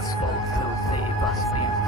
must go through the bus beam.